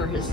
for his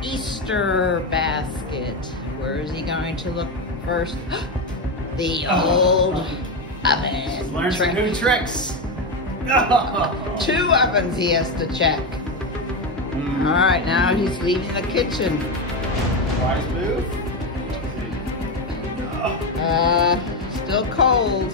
Easter basket. Where is he going to look first? the old oven. Learn some new tricks. Two ovens he has to check. Mm. All right, now he's leaving the kitchen. Wise move. Uh, still cold.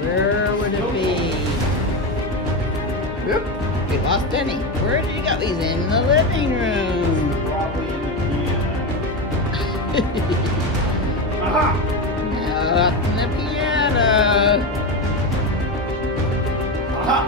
Where Denny. Where did he go? He's in the living room. Probably in the piano. Aha! In the piano. Aha!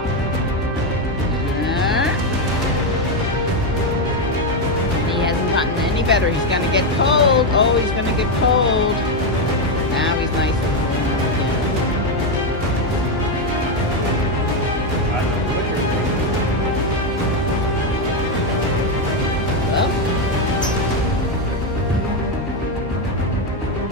And he hasn't gotten any better. He's gonna get cold. Oh, he's gonna get cold.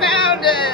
found it.